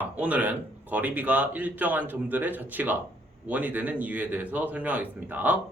아, 오늘은 거리비가 일정한 점들의 자치가 원이 되는 이유에 대해서 설명하겠습니다.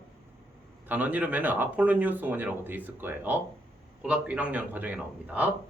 단원 이름에는 아폴로니우스 원이라고 돼 있을 거예요. 고등학교 1학년 과정에 나옵니다.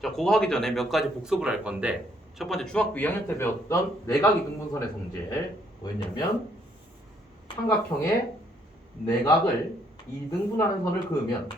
자, 그거 하기 전에 몇 가지 복습을 할 건데 첫 번째 중학교 2학년 때 배웠던 내각 이 등분선의 성질 뭐였냐면 삼각형의 내각을 이등분하는 선을 그으면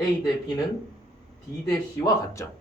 A 대 B는 D 대 C와 같죠.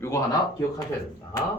요거 하나 기억하셔야 됩니다.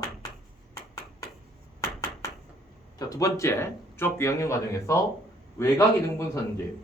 자, 두 번째, 중학교 2학년 과정에서 외곽 이 등분선질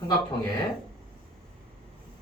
삼각형의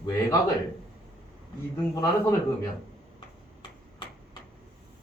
외곽을 이등분하는 선을 그으면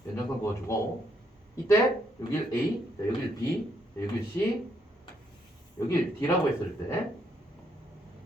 연장선 그어주고 이때 여길 A, 자, 여길 B, 자, 여길 C, 여길 D라고 했을 때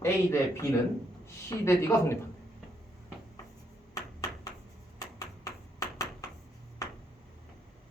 A 대 B는 C 대 D가 성립한다.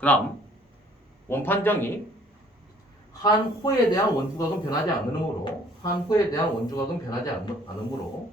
그 다음 원판정이 한 호에 대한 원주각은 변하지 않으므로 한 호에 대한 원주각은 변하지 않- 않으므로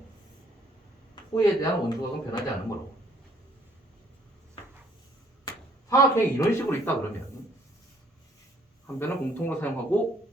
호에 대한 원주각은 변하지 않으므로 사각형이 이런 식으로 있다 그러면 한 변을 공통으로 사용하고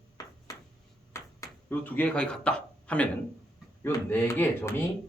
요 두 개의 각이 같다 하면은 요 네 개의 점이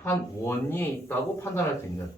한 원위에 있다고 판단할 수 있는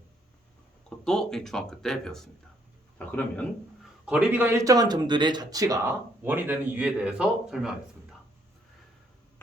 것도 이 중학교 때 배웠습니다. 자 그러면 거리비가 일정한 점들의 자치가 원이 되는 이유에 대해서 설명하겠습니다.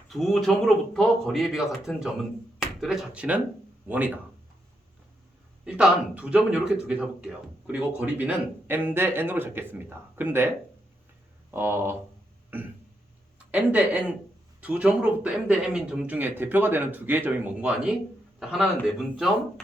두 점으로부터 거리의 비가 같은 점들의 자치는 원이다. 일단 두 점은 이렇게 두 개 잡을게요. 그리고 거리비는 m 대 n으로 잡겠습니다. 근데 어 n 대 n 두 점으로부터 m 대 m인 점 중에 대표가 되는 두 개의 점이 뭔가 하니 자, 하나는 내분점,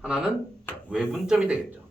하나는 자, 외분점이 되겠죠.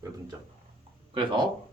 외분점. 그래서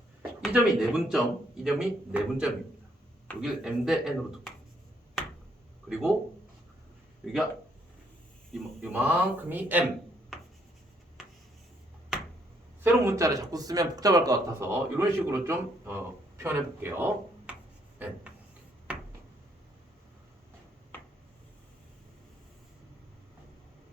이 점이 내분점, 이 점이 내분점입니다. 여기를 m 대 n으로 두고 그리고 여기가 이만큼이 m. 새로운 문자를 자꾸 쓰면 복잡할 것 같아서 이런 식으로 좀 어, 표현해 볼게요. n.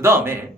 그 다음에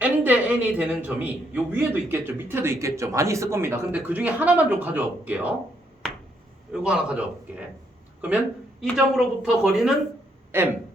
m 대 n이 되는 점이 요 위에도 있겠죠, 밑에도 있겠죠, 많이 있을 겁니다. 근데 그 중에 하나만 좀 가져와 볼게요. 이거 하나 가져와 볼게. 그러면 이 점으로부터 거리는 m,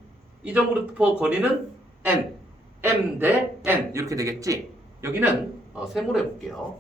이 점으로부터 거리는 n, m 대 n 이렇게 되겠지. 여기는 어, 세모를 해볼게요.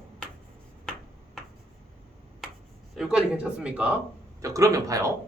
자, 여기까지 괜찮습니까? 자, 그러면 봐요.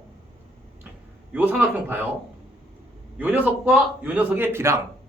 요 삼각형 봐요. 요 녀석과 요 녀석의 비랑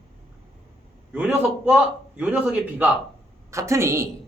요 녀석과 요 녀석의 비가 같으니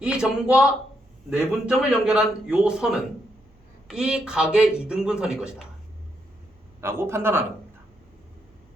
이 점과 내분점을 연결한 요 선은 이 각의 이등분선일 것이다. 라고 판단하는 겁니다.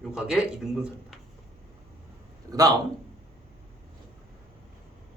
요 각의 이등분선이다. 그 다음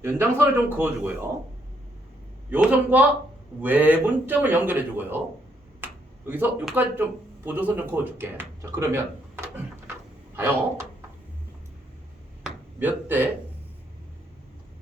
연장선을 좀 그어주고요. 요 점과 외분점을 연결해주고요. 여기서 여기까지 좀 보조선 좀 그어줄게. 자 그러면 봐요. 몇 대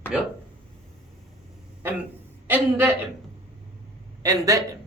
몇? m n 대 m n 대 m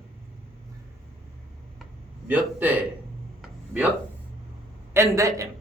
몇 대 몇? n 대 m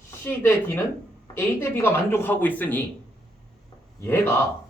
c 대 d는 a 대 b가 만족하고 있으니 얘가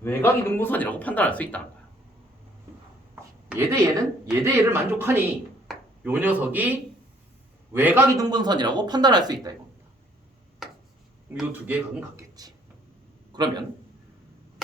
외곽이 등분선이라고 판단할 수 있다는 거야. 얘 대 얘는 얘 대 얘를 만족하니 요 녀석이 외곽이 등분선이라고 판단할 수 있다 이겁니다. 요 두 개의 각은 같겠지. 그러면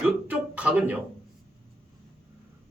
요쪽 각은요.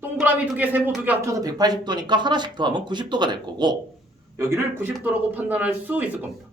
동그라미 두 개, 세모 두 개 합쳐서 180도니까 하나씩 더하면 90도가 될 거고 여기를 90도라고 판단할 수 있을 겁니다.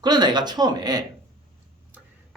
그런데 내가 처음에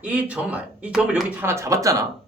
이 점말, 이 점을 여기 하나 잡았잖아.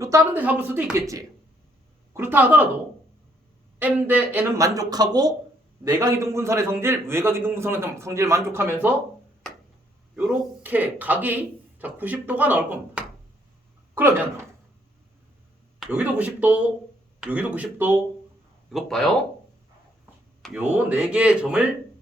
요 다른 데 잡을 수도 있겠지. 그렇다 하더라도 m 대 n은 만족하고 내각 이등분선의 성질, 외곽 이등분선의 성질 만족하면서 요렇게 각이 자 90도가 나올 겁니다. 그러면 여기도 90도, 여기도 90도. 이것 봐요. 요 네 개의 점을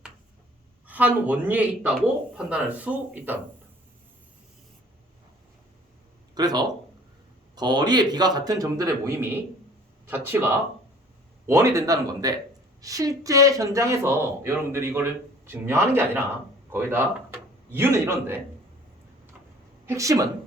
한 원리에 있다고 판단할 수 있다는 겁니다. 그래서 거리의 비가 같은 점들의 모임이 자치가 원이 된다는 건데 실제 현장에서 여러분들이 이거를 증명하는 게 아니라 거의 다 이유는 이런데 핵심은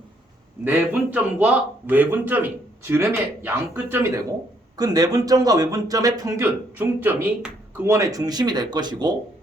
내분점과 외분점이 지름의 양끝점이 되고 그 내분점과 외분점의 평균 중점이 그 원의 중심이 될 것이고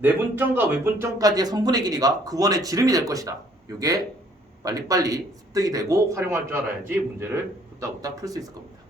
내분점과 외분점까지의 선분의 길이가 그 원의 지름이 될 것이다. 이게 빨리빨리 습득이 되고 활용할 줄 알아야지 문제를 후딱후딱 풀수 있을 겁니다.